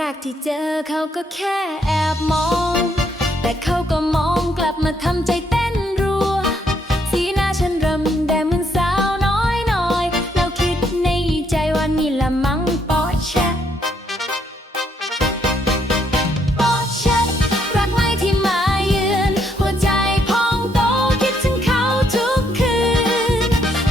แรกที่เจอเขาก็แค่แอบมอง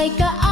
ไปก็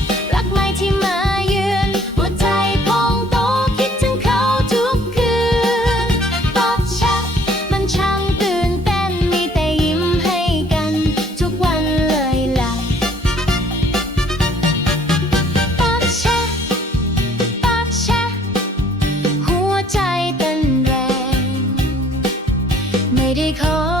made it cold.